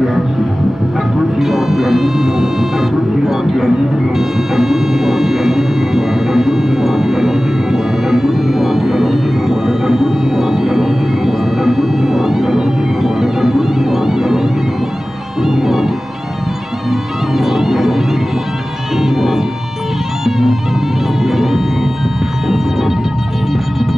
Thank you.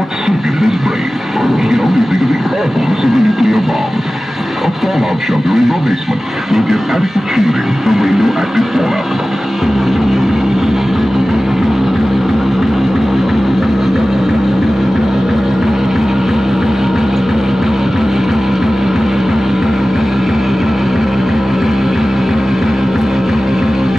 Short circuit in his brain. He can only think of the awfulness of the nuclear bomb. A fallout shelter in your basement will give adequate shielding from radioactive fallout.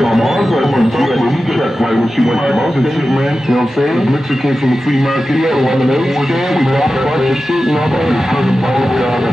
My mom's like, you get that right when she went to mountain shit, man. You know what I'm saying? The mixer came from the flea market. Yeah, one of those. Yeah, we bought a of shit and all that. I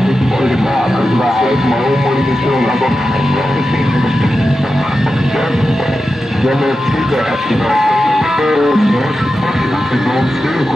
think you should have got it. I saved my own money and shit. And I go, yeah, man, see that. You know, it's all steel.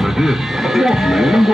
I did. Man.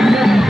Maybe I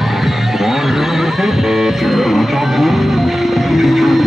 Tu veux un tambour